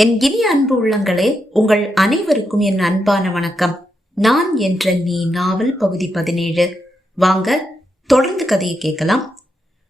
என் இனிய அன்பு உள்ளங்களே உங்கள் அனைவருக்கும் என் அன்பான வணக்கம். நான் என்ற நீ நாவல் பகுதி பதினேழு. வாங்க தொடர்ந்து கதையை கேட்கலாம்.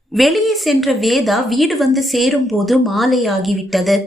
வெளியே சென்ற வேதா வீடு வந்து சேரும் போது மாலை ஆகிவிட்டது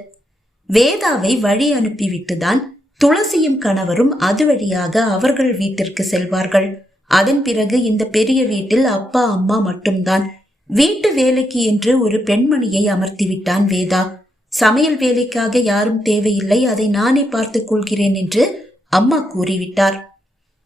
வேதாவை வழி அனுப்பிவிட்டுதான் துளசியும் கணவரும் அது வழியாக அவர்கள் வீட்டிற்கு செல்வார்கள். அதன் பிறகு இந்த பெரிய வீட்டில் அப்பா அம்மா மட்டும்தான். வீட்டு வேலைக்கு என்று ஒரு பெண்மணியை அமர்த்தி விட்டான் வேதா. சமையல் வேலைக்காக யாரும் தேவையில்லை அதை நானே பார்த்துக் கொள்கிறேன் என்று அம்மா கூறிவிட்டார்.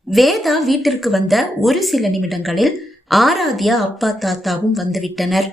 வேதா வீட்டிற்கு வந்த ஒரு சில நிமிடங்களில் ஆராத்யா அப்பா தாத்தாவும் வந்துவிட்டனர்.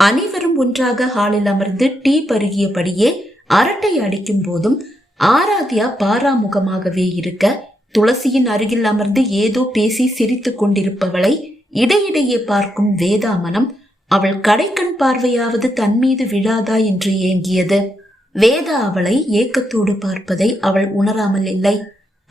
அனைவரும் ஒன்றாக ஹாலில் அமர்ந்து டீ பருகியபடியே அரட்டை அடிக்கும் போதும் ஆராத்யா பாராமுகமாகவே இருக்க துளசியின் அருகில் அமர்ந்து ஏதோ பேசி சிரித்துக் கொண்டிருப்பவளை இடையிடையே பார்க்கும் வேதா மனம் அவள் கடைக்கண் பார்வையாவது தன் மீது விழாதா என்று ஏங்கியது. வேதா அவளை ஏக்கத்தோடு பார்ப்பதை அவள் உணராமல் இல்லை.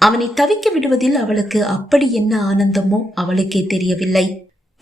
அவனை தவிக்க விடுவதில் அவளுக்கு அப்படி என்ன ஆனந்தமோ அவளுக்கே தெரியவில்லை.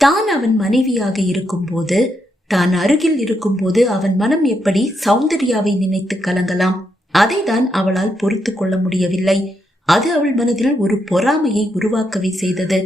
தான் அவன் மனைவியாக இருக்கும்போது தான் அருகில் இருக்கும்போது அவன் மனம் எப்படி சௌந்தர்யாவை நினைத்து கலங்கலாம் அதை தான் அவளால் பொறுத்து கொள்ள முடியவில்லை. அது அவள் மனதில் ஒரு பொறாமையை உருவாக்கவே செய்தது.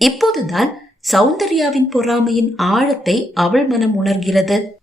இப்போதுதான் சௌந்தர்யாவின் பொறாமையின் ஆழத்தை அவள் மனம் உணர்கிறது.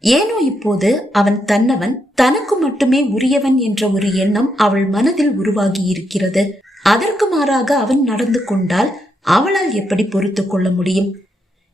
ஏனோ இப்போது அவன் தன்னவன் தனக்கு மட்டுமே உரியவன் என்ற ஒரு எண்ணம் அவள் மனதில் உருவாகி இருக்கிறது. அதற்கு மாறாக அவன் நடந்து கொண்டால் அவளால் எப்படி பொறுத்து கொள்ள முடியும்?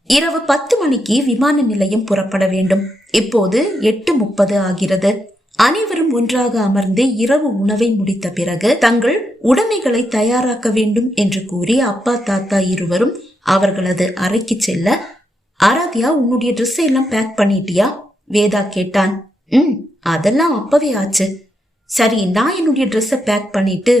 இரவு பத்து மணிக்கு விமான நிலையம் புறப்பட வேண்டும். இப்போது எட்டு முப்பது ஆகிறது. அனைவரும் ஒன்றாக அமர்ந்து இரவு உணவை முடித்த பிறகு தங்கள் உடைமைகளை தயாராக்க வேண்டும் என்று கூறி அப்பா தாத்தா இருவரும் அவர்களது அறைக்கு செல்ல ஆராத்யா உன்னுடைய ட்ரெஸ் எல்லாம் பேக் பண்ணிட்டியா? வேதா கேட்டான். ம் அதெல்லாம் அப்பவே ஆச்சு. சரி நான் என்னுடைய ட்ரெஸ்ஸை பேக் பண்ணிட்டு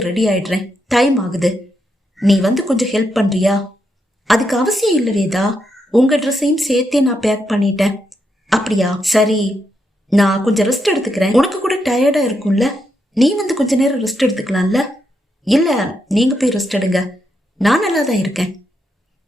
ரெடி ஆயிடுறேன். டைம் ஆகுது. நீ வந்து கொஞ்சம் ஹெல்ப் பண்றியா? அதுக்கு அவசியம் இல்லை வேதா. உங்க ட்ரெஸ்ஸையும் சேர்த்தே நான் பேக் பண்ணிட்டேன். அப்படியா? சரி. நான் கொஞ்சம் ரெஸ்ட் எடுத்துக்கிறேன். உனக்கு கூட டயர்டா இருக்கும்ல. நீ வந்து கொஞ்ச நேரம் ரெஸ்ட் எடுத்துக்கலாம்ல? இல்ல நீங்க போய் ரெஸ்ட் எடுங்க. நான் நல்லா தான் இருக்கேன்.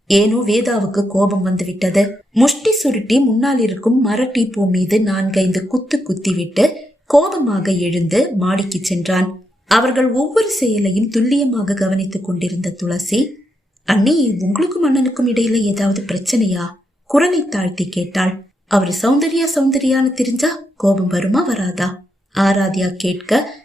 ஏனோ வேதாவுக்கு கோபம் வந்துவிட்டது. முஷ்டி சுருட்டி முன்னால் இருக்கும் மர பூ மீது நான்கைந்து குத்து குத்திவிட்டு கோபமாக எழுந்து மாடிக்கு சென்றான். அவர்கள் ஒவ்வொரு செயலையும் துல்லியமாக கவனித்துக் கொண்டிருந்த துளசி அண்ணி உங்களுக்கும் அண்ணனுக்கும் இடையில ஏதாவது பிரச்சனையா? குரலை தாழ்த்தி கேட்டாள். அவர் சௌந்தர்யா சௌந்தர்யான்னு தெரிஞ்சா கோபம் வருமா வராதா? ஆராத்யா கேட்க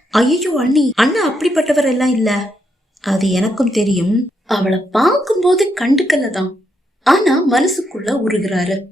ஐயோ அண்ணி அண்ணா அப்படிப்பட்டவர் எல்லாம் இல்ல. அது எனக்கும் தெரியும். அவளை பார்க்கும்போது கண்டுக்கல தான். ஆனா மனசுக்குள்ள உருகிறாரு.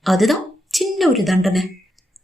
அதுதான் சின்ன ஒரு தண்டனை.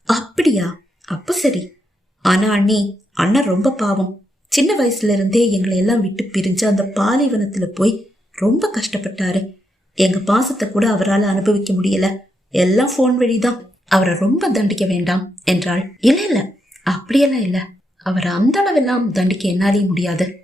அப்படியா? அப்ப சரி. ஆனா அண்ணி அண்ணன் ரொம்ப பாவம். சின்ன வயசுல இருந்தே எங்களை எல்லாம் விட்டு பிரிஞ்சு அந்த பாலைவனத்துல போய் ரொம்ப கஷ்டப்பட்டாரு. எங்க பாசத்தை கூட அவரால் அனுபவிக்க முடியல. எல்லாம் போன் வழிதான். அவரை ரொம்ப தண்டிக்க வேண்டாம் என்றாள். இல்ல இல்ல. அப்படியெல்லாம் இல்ல. அவரை அந்த அளவெல்லாம் தண்டிக்க என்னாலே முடியாது.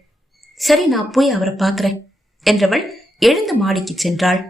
சரி நான் போய் அவரை பாக்குறேன் என்றவள் எழுந்து மாடிக்கு சென்றாள்.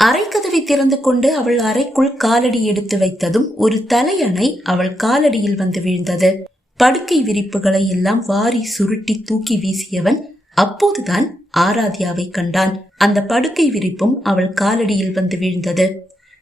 அரைக்கதவை திறந்து கொண்டு அவள் அறைக்குள் காலடி எடுத்து வைத்ததும் ஒரு தலையணை அவள் காலடியில் வந்து விழுந்தது. படுக்கை விரிப்புகளை எல்லாம் வாரி சுருட்டி தூக்கி வீசியவன் அப்போதுதான் ஆராத்யாவை கண்டான். அந்த படுக்கை விரிப்பும் அவள் காலடியில் வந்து வீழ்ந்தது.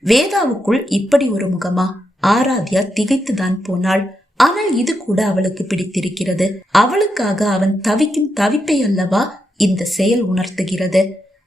வேதாவுக்குள் இப்படி ஒரு முகமா? ஆராத்யா திகைத்துதான் போனாள். ஆனால் இது கூட அவளுக்கு பிடித்திருக்கிறது. அவளுக்காக அவன் தவிக்கும் தவிப்பை அல்லவா? இந்த செயல் உணர்த்துகிறது.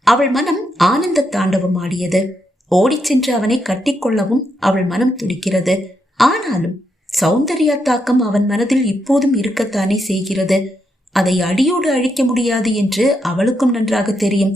அவள் மனம் ஆனந்த தாண்டவம் ஆடியது. ஓடிச் சென்று அவனை கட்டிக்கொள்ளவும் அவள் மனம் துடிக்கிறது. ஆனாலும் சௌந்தர்யா தாக்கம் அவன் மனதில் இப்போதும் இருக்கத்தானே செய்கிறது. அதை அடியோடு அழிக்க முடியாது என்று அவளுக்கும் நன்றாக தெரியும்.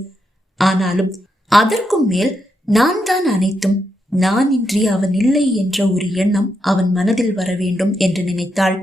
ஆனாலும் அதற்கும் மேல் நான் தான் அனைத்தும் நான் இன்றி அவன் இல்லை என்ற ஒரு எண்ணம் அவன் மனதில் வர வேண்டும் என்று நினைத்தாள்.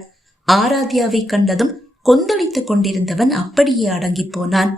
ஆராத்யாவை கண்டதும் கொந்தளித்துக் கொண்டிருந்தவன் அப்படியே அடங்கி போனான்.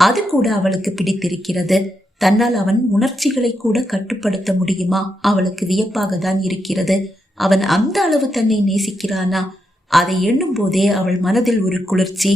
அது கூட அவளுக்கு பிடித்திருக்கிறது. தன்னால் அவன் உணர்ச்சிகளை கூட கட்டுப்படுத்த முடியுமா? அவளுக்கு வியப்பாக தான் இருக்கிறது. அவன் அந்த அளவு தன்னை நேசிக்கிறானா? அதை எண்ணும் போதே அவள் மனதில் ஒரு குளிர்ச்சி.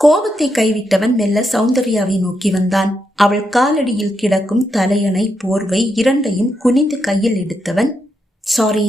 கோபத்தை கைவிட்டவன் மெல்ல சௌந்தர்யாவை நோக்கி வந்தான். அவள் காலடியில் கிடக்கும் தலையணை போர்வை இரண்டையும் குனிந்து கையில் எடுத்தவன் சாரி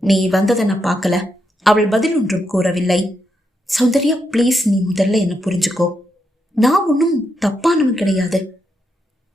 நீ வந்ததை நான் பார்க்கல. அவள் பதில் ஒன்றும் கூறவில்லை. சௌந்தர்யா ப்ளீஸ் நீ முதல்ல என்ன புரிஞ்சுக்கோ. நான் ஒன்றும் தப்பானவன் கிடையாது.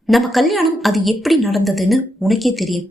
நம்ம கல்யாணம் அது எப்படி நடந்ததுன்னு உனக்கே தெரியும்.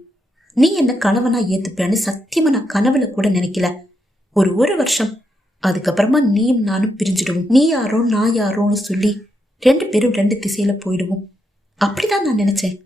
நீ என்ன கணவனா ஏத்துப்பேன்னு சத்தியமா நான் கனவுல கூட நினைக்கல. ஒரு ஒரு வருஷம். அதுக்கப்புறமா நீயும் நானும் பிரிஞ்சிடுவோம். நீ யாரோ நான் யாரோன்னு சொல்லி ரெண்டு பேரும் ரெண்டு திசையில போயிடுவோம். அப்படிதான் நான் நினைச்சேன்.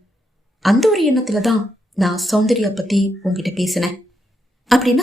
அந்த ஒரு எண்ணத்துல தான் நான் சௌந்தர்யா பத்தி உங்ககிட்ட பேசினேன். அப்படின்னா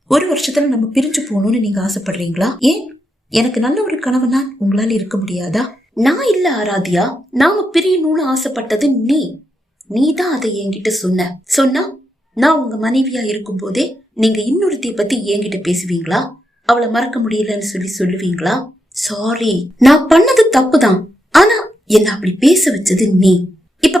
ஒரு வருஷத்துல நம்ம பிரிஞ்சு போகணும்னு நீங்க ஆசைப்படுறீங்களா? ஏன்? எனக்கு நல்ல ஒரு கணவனா உங்களால இருக்க முடியாதா? நான் இல்ல ஆராத்யா. நாம பிரியணும்னு ஆசைப்பட்டது நீ. நீ தான் அதை என்கிட்ட சொன்ன. சொன்னா நான் உங்க மனைவியா இருக்கும் போதே நீங்க இன்னொருத்திய பத்தி என்கிட்ட பேசுவீங்களா? அவளை மறக்க முடியலன்னு சொல்லி சொல்லுவீங்களா? சாரி நான் பண்ணது தப்புதான். ஆனா என்ன அப்படி பேச வச்சது நீ. இப்ப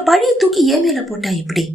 பழைய தூக்கி ஏன் மேல போட்டா எப்படி?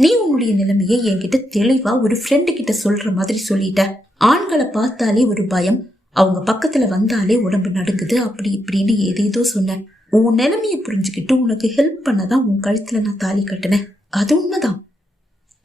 நீ உன்னுடைய நிலைமையை என்கிட்ட தெளிவா ஒரு ஃப்ரெண்டு கிட்ட சொல்ற மாதிரி சொல்லிட்ட. ஆண்களை பார்த்தாலே ஒரு பயம். அவங்க பக்கத்துல வந்தாலே உடம்பு நடுங்குது அப்படி இப்படின்னு ஏதேதோ சொன்னேன் உன் நிலைமையை புரிஞ்சுக்கிட்டு உனக்கு ஹெல்ப் பண்ணதான் உன் கழுத்துல நான் தாலி கட்டினேன். அது உண்மைதான்.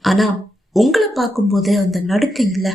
ஆனா உங்களை பார்க்கும்போது அந்த நடுக்க இல்ல.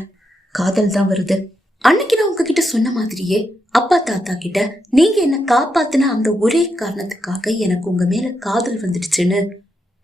காதல் தான் வருது. அன்னைக்கு நான் உங்ககிட்ட சொன்ன மாதிரியே அப்பா தாத்தா கிட்ட நீங்க என்ன காப்பாத்தின அந்த ஒரே காரணத்துக்காக எனக்கு உங்க மேல காதல் வந்துடுச்சுன்னு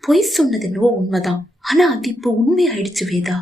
பொய் சொன்னது என்னவோ உண்மைதான். ஆனா அது இப்போ உண்மை ஆயிடுச்சு வேதா.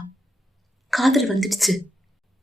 காதல் வந்துடுச்சு.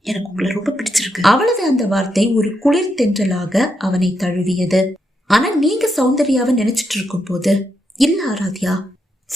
எனக்கு உங்களை ரொம்ப பிடிச்சிருக்கு. அவளது அந்த வார்த்தை ஒரு குளிர் தென்றலாக அவனை தழுவியது. ஆனா நீங்க சௌந்தர்யாவை நினைச்சிட்டு இருக்கும் போது இல்ல ஆராத்யா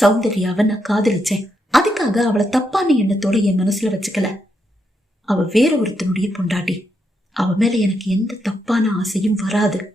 சௌந்தர்யாவை நான் காதலிச்சேன். அதுக்காக அவளை தப்பான எண்ணத்தோட என் மனசுல வச்சுக்கல. அவ வேற ஒருத்தனுடைய பொண்டாட்டி. அவ மேல எனக்கு எந்த தப்பான ஆசையும் வராது.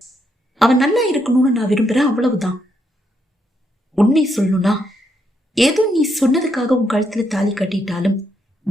அவன் நல்லா இருக்கணும்னு நான் விரும்புறேன் அவ்வளவுதான். உண்மை சொல்லணும்னா? ஏதோ நீ சொன்னதுக்காக உன் கழுத்துல தாலி கட்டிட்டாலும்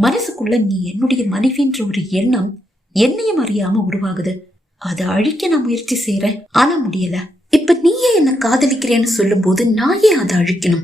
மனசுக்குள்ள நீ என்னுடைய மனைவின்ற ஒரு எண்ணம் என்னையும் அறியாம உருவாகுது. அதை அழிக்க நான் முயற்சி செய்யறேன் ஆனா முடியல. இப்ப நீயே என்ன காதலிக்கிறேன்னு சொல்லும் போது நான் ஏன் அதை அழிக்கணும்?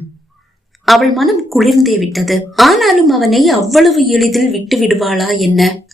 அவள் மனம் குளிர்ந்தே விட்டது. ஆனாலும் அவனை அவ்வளவு எளிதில் விட்டு விடுவாளா என்ன?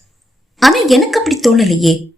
ஆனா எனக்கு அப்படி தோணலையே.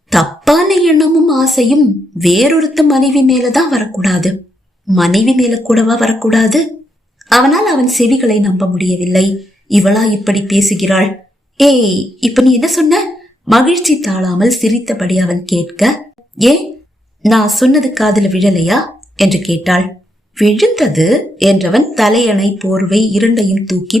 தப்பான எண்ணமும் ஆசையும் வேறொருத்த மனைவி மேலதான் வரக்கூடாது. மனைவி மேல கூடவா வரக்கூடாது? அவனால் அவன் செவிகளை நம்ப முடியவில்லை. இவளா இப்படி பேசுகிறாள். ஏய் இப்ப நீ என்ன சொன்ன? மகிழ்ச்சி தாழாமல் சிரித்தபடி அவன் கேட்க ஏன் நான் சொன்னது காதல விழலையா? என்று கேட்டாள். விழுந்தது என்றவன் தலையணை போர்வை இரண்டையும் தூக்கி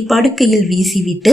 படுக்கையில் வீசிவிட்டு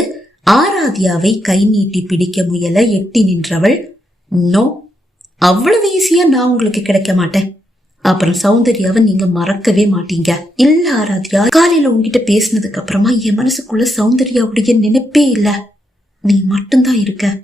ஆராத்யாவை கை நீட்டி பிடிக்க முயல எட்டி நின்றவள் நோ அவ்வளவு ஈஸியா நான் உங்களுக்கு கிடைக்க மாட்டேன். அப்புறம் சௌந்தர்யாவை நீங்க மறக்கவே மாட்டீங்க. இல்ல ஆராத்யா காலையில உங்ககிட்ட பேசினதுக்கு அப்புறமா என் மனசுக்குள்ள சௌந்தர்யாவுடைய நினைப்பே இல்ல. நீ மட்டும்தான் இருக்க.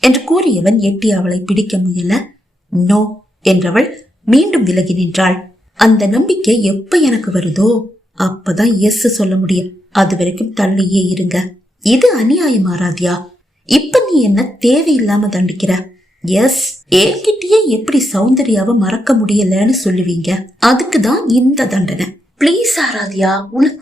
என்று கூறியவன் எட்டி அவளை பிடிக்க முயல. நோ என்றவள் மீண்டும் விலகி நின்றாள். அந்த நம்பிக்கை எப்ப எனக்கு வருதோ அப்பதான் எஸ் சொல்ல முடியும். அது வரைக்கும் தள்ளியே இருங்க. இது அநியாயம் ஆராத்யா. இப்ப நீ என்ன தேவையில்லாம தண்டிக்கிற? எஸ் என்கிட்டயே எப்படி சௌந்தர்யாவை மறக்க முடியலன்னு சொல்லுவீங்க? அதுக்கு தான் இந்த தண்டனை. ப்ளீஸ் ஆராதியா உன்னை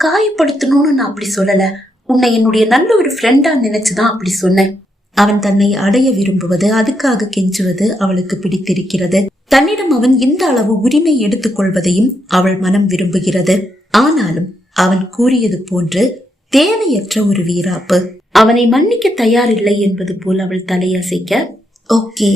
காயப்படுத்தணும்னு நான் அப்படி சொல்லல. உன்னை என்னுடைய நல்ல ஒரு ஃப்ரெண்டா நினைச்சுதான் அப்படி சொன்னேன். அவன் தன்னை அடைய விரும்புவது அதுக்காக கெஞ்சுவது அவளுக்கு பிடித்திருக்கிறது. தன்னிடம் அவன் இந்த அளவு உரிமை எடுத்துக் கொள்வதையும் அவள் மனம் விரும்புகிறது. ஆனாலும் அவன் கூறியது போன்று தேவையற்ற ஒரு வீராப்பு. அவனை மன்னிக்க தயாரில்லை என்பது போல் அவள் தலையசைக்க ஓகே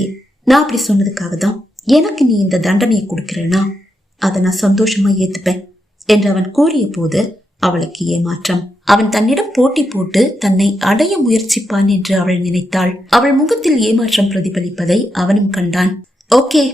நான் அப்படி சொன்னதுக்காக தான் எனக்கு நீ இந்த தண்டனையை கொடுக்கிறேனா? அதை நான் சந்தோஷமா ஏத்துப்பேன் என்று அவன் கூறிய போது அவளுக்கு ஏமாற்றம். அவன் தன்னிடம் போட்டி போட்டு தன்னை அடைய முயற்சிப்பான் என்று அவள் நினைத்தாள். அவள் முகத்தில் ஏமாற்றம் பிரதிபலிப்பதை அவனும் கண்டான். ஓகே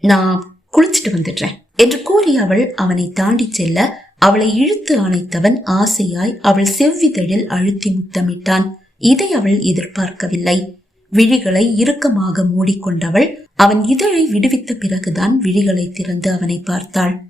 நான் குளிச்சிட்டு வந்துடுறேன் என்று கூறி அவள் அவனை தாண்டி செல்ல அவளை இழுத்து அணைத்தவன் ஆசையாய் அவள் செவ்விதழில் அழுத்தி முத்தமிட்டான். இதை அவள் எதிர்பார்க்கவில்லை. விழிகளை இறுக்கமாக மூடிக்கொண்டவள் அவன் இதழை விடுவித்த பிறகுதான் விழிகளை திறந்து அவனை பார்த்தாள்.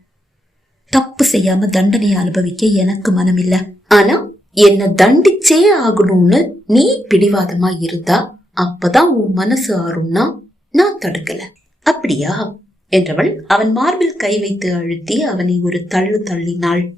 தப்பு செய்யாம தண்டனை அனுபவிக்க எனக்கு மனமில்ல. ஆனா என்ன தண்டிச்சே ஆகணும்னு நீ பிடிவாதமா இருந்தா அப்பதான் உன் மனசு ஆறும்னா நான் தடுக்கல. அப்படியா? என்றவள் அவன் மார்பில் கை வைத்து அழுத்தி அவனை ஒரு தள்ளு தள்ளினாள்.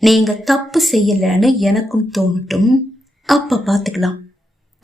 நீங்க தப்பு செய்யலன்னு எனக்கும் தோணட்டும். அப்ப பாத்துக்கலாம்.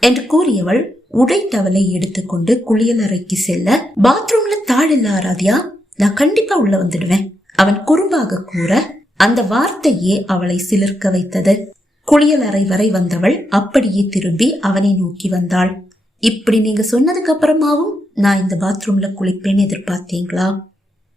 என்று கூறியவள் உடை எடுத்துக்கொண்டு குளியலறைக்கு செல்ல பாத்ரூம்ல தாழ் இல்ல ஆராத்யா நான் கண்டிப்பா உள்ள வந்துடுவேன். அவன் குறும்பாக கூற அந்த வார்த்தையே அவளை சிலிர்க்க வைத்தது. குளியலறை வரை வந்தவள் அப்படியே திரும்பி அவனை நோக்கி வந்தாள். இப்படி நீங்க சொன்னதுக்கு அப்புறமாவும் நான் இந்த பாத்ரூம்ல குளிப்பேன்னு எதிர்பார்த்தீங்களா?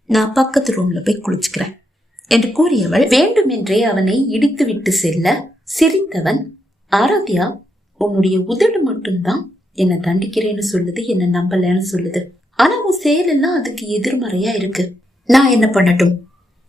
நான் பக்கத்து ரூம்ல போய் குளிச்சுக்கிறேன் என்று கூறியவள் வேண்டுமென்றே அவனை இடித்து விட்டு செல்ல சிரித்தவன் ஆராத்யா உன்னுடைய உதடு மட்டும்தான் என்ன தண்டிக்கிறேன்னு சொல்லுது என்ன நம்பலன்னு சொல்லுது. ஆனா உன் செயல் எல்லாம் அதுக்கு எதிர்மறையா இருக்கு. நான் என்ன பண்ணட்டும்?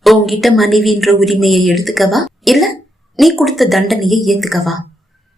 உன்கிட்ட மனைவின்ற உரிமையை எடுத்துக்கவா? இல்ல நீ கொடுத்த தண்டனையை ஏத்துக்கவா?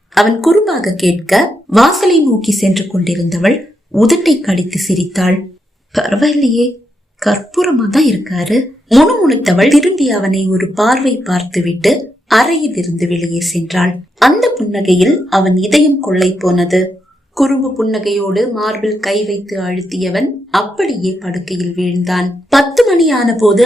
அவன் குறும்பாக கேட்க வாசலை நோக்கி சென்று கொண்டிருந்தவள் உதட்டை கடித்து சிரித்தாள். பரவாயில்லையே கற்பூரமா தான் இருக்காரு. முணுமுணுத்தவள் திரும்பி அவனை ஒரு பார்வை பார்த்துவிட்டு அறையில் இருந்து வெளியே சென்றாள். அந்த புன்னகையில் அவன் இதயம் கொள்ளை போனது. குறும்பு புன்னகையோடு மார்பில் கை வைத்து அழுத்தியவன் அப்படியே படுக்கையில் வீழ்ந்தான். பத்து மணி ஆன போது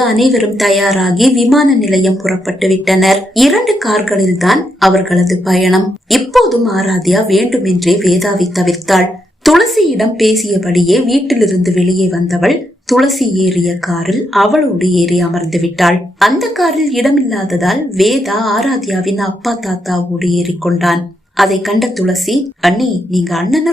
அனைவரும் தயாராகி விமான நிலையம் புறப்பட்டு விட்டனர். இரண்டு கார்களில் தான் அவர்களது பயணம். இப்போதும் ஆராத்யா வேண்டுமென்றே வேதாவை தவிர்த்தாள். துளசியிடம் பேசியபடியே வீட்டிலிருந்து வெளியே வந்தவள் துளசி ஏறிய காரில் அவளோடு ஏறி அமர்ந்து விட்டாள். அந்த காரில் இடமில்லாததால் வேதா ஆராத்யாவின் அப்பா தாத்தாவோடு ஏறிக்கொண்டான். அதை கண்ட துளசி அண்ணி நீங்க அண்ணனை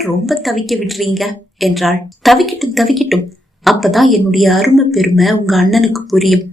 ரொம்ப தவிக்க விடுறீங்க என்றாள். தவிக்கட்டும் தவிக்கட்டும். அப்பதான் என்னுடைய அருமை பெருமை உங்க அண்ணனுக்கு புரியும்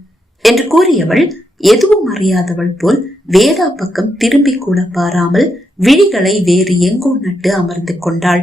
என்று கூறியவள் எதுவும் அறியாதவள் போல் வேதா பக்கம் திரும்பி கூட பாராமல் விழிகளை வேறு எங்கோ நட்டு அமர்ந்து கொண்டாள்.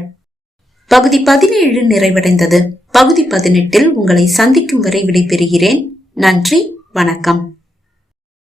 பகுதி பதினேழு நிறைவடைந்தது. பகுதி பதினெட்டில் உங்களை சந்திக்கும் வரை விடைபெறுகிறேன். நன்றி வணக்கம்.